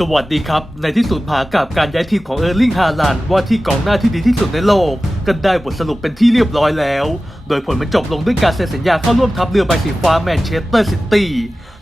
สวัสดีครับ ในที่สุดมหากาบการย้ายทีมของเออร์ลิงฮาลันว่าที่กองหน้าที่ดีที่สุดในโลก ก็ได้บทสรุปเป็นที่เรียบร้อยแล้ว โดยผลมันจบลงด้วยการเซ็นสัญญาเข้าร่วมทัพเรือใบสีฟ้าแมนเชสเตอร์ซิตี้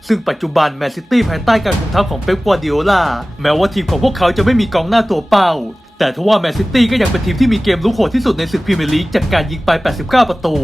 ซึ่งปัจจุบันแมนซิตี้ภายใต้การคุมทัพของเป๊ปกัวดิโอลาแม้ว่าทีมของพวกเขาจะไม่มีกองหน้าตัวเป้า แต่ทว่าแมนซิตี้ก็ยังเป็นทีมที่มีเกมลุกโหดที่สุดในศึกพรีเมียร์ลีกจากการยิงไป 89 ประตู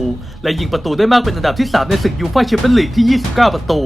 และยิงประตูได้มากเป็นอันดับที่ 3 ในศึกยูฟ่าแชมเปี้ยนลีกที่ 29 ประตู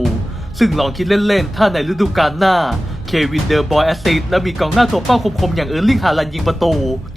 ซึ่งลองคิดเล่นๆ ถ้าในฤดูกาลหน้า วินเดอร์บอยแอสซิสและมีกองหน้าตัวเป้าคมๆ อย่างเออร์ลิงฮาลันยิงประตู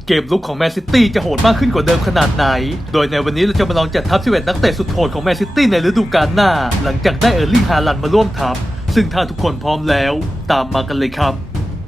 เกมลุกของแมนซิตี้จะโหดมากขึ้นกว่าเดิมขนาดไหน โดยในวันนี้เราจะมาลองจัดทัพ11นักเตะสุดโหดของแมนซิตี้ในฤดูกาลหน้า หลังจากได้เออร์ลิงฮาลันมาร่วมทัพ ซึ่งถ้าทุกคนพร้อมแล้ว ตามมากันเลยครับ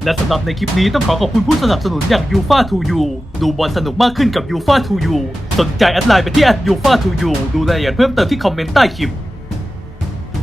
และสำหรับในคลิปนี้ต้องขอขอบคุณผู้สนับสนุนอย่าง u f a 2 u ดูบอลสนุกมากขึ้นกับ u f a 2 u สนใจแอดไลน์ไปที่ u f a 2 u ดูรายละเอียดเพิ่มเติมที่คอมเมนต์ใต้คลิป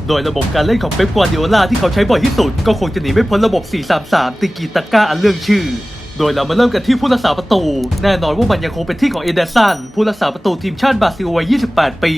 โดยระบบการเล่นของเป๊ปกัวร์ดิโอลาที่เขาใช้บ่อยที่สุด ก็คงจะหนีไม่พ้นระบบ 4-3-3 ติกีตาก้าอันเรื่องชื่อ โดยเรามาเริ่มกันที่ผู้รักษาประตู แน่นอนว่ามันยังคงเป็นที่ของเอเดสันผู้รักษาประตูทีมชาติบราซิลวัย 28 ปี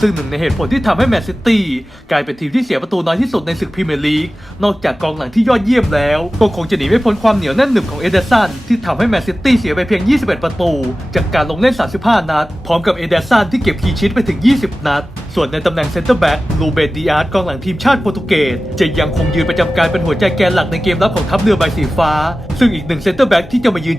ซึ่งหนึ่งในเหตุผลที่ทำให้แมนซิตี้กลายเป็นทีมที่เสียประตูน้อยที่สุดในศึกพรีเมียร์ลีก นอกจากกองหลังที่ยอดเยี่ยมแล้ว ก็คงจะหนีไม่พ้นความเหนียวแน่นหนึบของเอเดสันที่ทำให้แมนซิตี้เสียไปเพียง 21 ประตู จากการลงเล่น 35 นัด พร้อมกับเอเดสันที่เก็บคีชิตไปถึง 20 นัดส่วนในตำแหน่งเซนเตอร์แบ็กลูเบดิอาร์ตกองหลังทีมชาติโปรตุเกสจะยังคงยืนประจำการเป็นหัวใจแกนหลักในเกมรับของทัพเรือใบสีฟ้า ซึ่งอีกหนึ่งเซนเตอร์แบ็กที่จะมายืน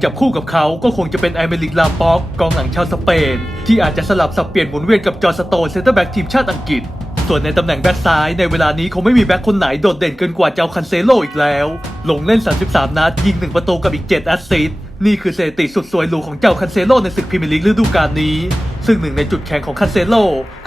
จับคู่กับเขาก็คงจะเป็นไอเมริกลาป็อกกองหลังชาวสเปน ที่อาจจะสลับสับเปลี่ยนหมุนเวียนกับจอร์สโตนเซนเตอร์แบ็กทีมชาติอังกฤษส่วนในตำแหน่งแบ็กซ้ายในเวลานี้คงไม่มีแบ็กคนไหนโดดเด่นเกินกว่าเจ้าคันเซโลอีกแล้ว ลงเล่น 33 นัด ยิง 1 ประตูกับอีก 7 แอสซิสต์นี่คือสถิติสุดสวยหรูของเจ้าคันเซโลในศึกพรีเมียร์ลีกฤดูกาลนี้ ซึ่งหนึ่งในจุดแข็งของคันเซโล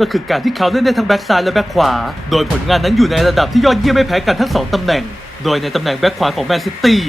ก็คือการที่เขาเล่นได้ทั้งแบ็กซ้ายและแบ็กขวา โดยผลงานนั้นอยู่ในระดับที่ยอดเยี่ยมไม่แพ้กันทั้งสองตำแหน่ง โดยในตำแหน่งแบ็กขวาของแมนซิตี้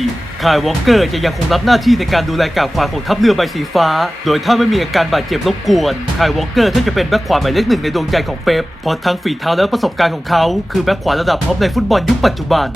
คายวอลเกอร์จะยังคงรับหน้าที่ในการดูแลกาบขวาของทัพเรือใบสีฟ้า โดยถ้าไม่มีอาการบาดเจ็บรบกวนคายวอลเกอร์ถ้าจะเป็นแบ็กขวาหมายเลขหนึ่งในดวงใจของเป๊ปเพราะทั้งฝีเท้าและประสบการณ์ของเขา คือแบ็กขวาระดับท็อปในฟุตบอลยุคปัจจุบัน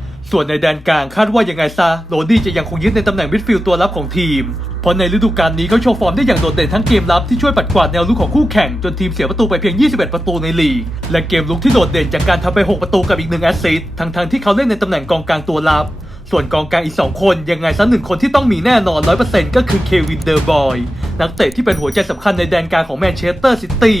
ส่วนในแดนกลางคาดว่ายังไงซะโรดี้จะยังคงยึดในตำแหน่งมิดฟิลด์ตัวรับของทีม เพราะในฤดูกาลนี้เขาโชว์ฟอร์มได้อย่างโดดเด่นทั้งเกมรับที่ช่วยปัดกวาดแนวลุกของคู่แข่งจนทีมเสียประตูไปเพียง 21 ประตูในลีก และเกมลุกที่โดดเด่นจากการทำไป 6 ประตูกับอีกหนึ่งแอสซิสต์ทั้งๆที่เขาเล่นในตำแหน่งกองกลางตัวรับ ส่วนกองกลางอีก 2 คนยังไงซะหนึ่งคนที่ต้องมีแน่นอน 100%ก็คือเควินเดอร์บอย นักเตะที่เป็นหัวใจสำคัญในแดนกลางของแมนเชสเตอร์ซิตี้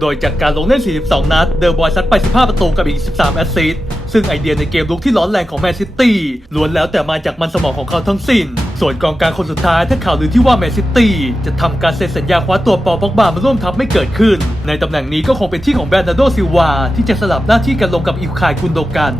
โดยจากการลงเล่น 42 นัด เดอร์บอยซัดไป 15 ประตูกับอีก 13 แอสซิสต์ซึ่งไอเดียในเกมลุกที่ร้อนแรงของแมนซิตี้ล้วนแล้วแต่มาจากมันสมองของเขาทั้งสิ้น ส่วนกองกลางคนสุดท้ายถ้าข่าวลือที่ว่าแมนซิตี้จะทำการเซ็นสัญญาคว้าตัวปอปอกบามาร่วมทัพไม่เกิดขึ้น ในตำแหน่งนี้ก็คงเป็นที่ของแบรนาร์โดซิลวาที่จะสลับหน้าที่กันลงกับอิวคายคุนโดกัน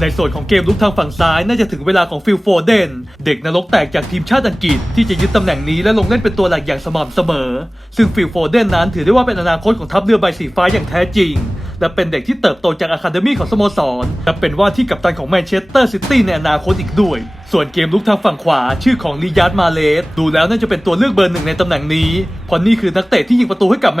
ในส่วนของเกมลุกทางฝั่งซ้ายน่าจะถึงเวลาของฟิลโฟเดน เด็กนรกแตกจากทีมชาติอังกฤษ ที่จะยึดตำแหน่งนี้และลงเล่นเป็นตัวหลักอย่างสม่ำเสมอ ซึ่งฟิลโฟเดนนั้นถือได้ว่าเป็นอนาคตของทัพเรือใบสีฟ้าอย่างแท้จริง และเป็นเด็กที่เติบโตจากอะคาเดมี่ของสโมสรและเป็นว่าที่กัปตันของแมนเชสเตอร์ซิตี้ในอนาคตอีกด้วย ส่วนเกมลุกทางฝั่งขวาชื่อของลียาร์ดมาเลสดูแล้วน่าจะเป็นตัวเลือกเบอร์หนึ่งในตำแหน่งนี้เพราะนี่คือนักเตะที่ยิงประตูให้กับแม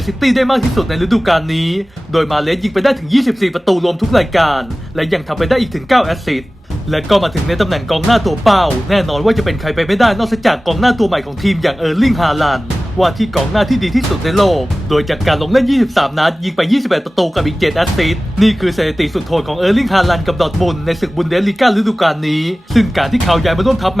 นซิตี้ได้มากที่สุดในฤดูกาลนี้ โดยมาเลสยิงไปได้ถึง 24 ประตูรวมทุกรายการ และยังทำไปได้อีกถึง 9 แอสซิสต์และก็มาถึงในตำแหน่งกองหน้าตัวเป้า แน่นอนว่าจะเป็นใครไปไม่ได้นอกจากกองหน้าตัวใหม่ของทีมอย่างเออร์ลิงฮาลัน ว่าที่กองหน้าที่ดีที่สุดในโลก โดยจากการลงเล่น 23 นัด ยิงไป 21 ประตูกับอีก 7 แอสซิสต์ นี่คือสถิติสุดโหดของเออร์ลิงฮาลันกับดอทมุนในศึกบุนเดสลีกาฤดูกาลนี้ ซึ่งการที่เขาย้ายมาร่วมทัพแม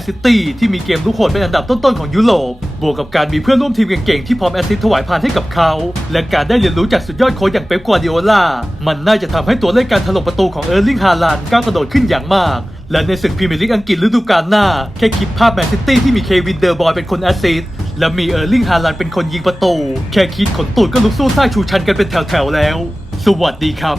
นซิตี้ที่มีเกมลุกโหดเป็นอันดับต้นๆของยุโรป บวกกับการมีเพื่อนร่วมทีมเก่งๆที่พร้อมแอสซิสต์ถวายพานให้กับเขา และการได้เรียนรู้จากสุดยอดโค้ชอย่างเป๊ปกัวร์ดิโอลา มันน่าจะทำให้ตัวเลขการถล่มประตูของเออร์ลิงฮาลันก้าวกระโดดขึ้นอย่างมากและในศึกพรีเมียร์ลีกอังกฤษฤดูกาลหน้า แค่คิดภาพแมนซิตี้ที่มีเควินเดอร์บอยเป็นคนแอสซิสต์ และมีเออร์ลิงฮาลันเป็นคนยิงประตู แค่คิดขนตูดก็ลุกสู้ซ่าชูชันกันเป็นแถวๆแล้ว สวัสดีครับ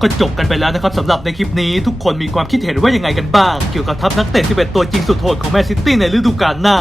ก็จบกันไปแล้วนะครับสำหรับในคลิปนี้ทุกคนมีความคิดเห็นว่ายังไงกันบ้าง เกี่ยวกับทัพนักเตะ 11 ตัวจริงสุดโหดของแมนซิตี้ในฤดูกาลหน้า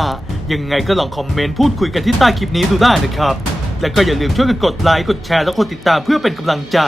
ยังไงก็ลองคอมเมนต์พูดคุยกันที่ใต้คลิปนี้ดูได้นะครับ และก็อย่าลืมช่วยกันกดไลค์กดแชร์และกดติดตามเพื่อเป็นกำลังใจ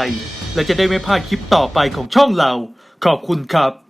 และจะได้ไม่พลาดคลิปต่อไปของช่องเรา ขอบคุณครับ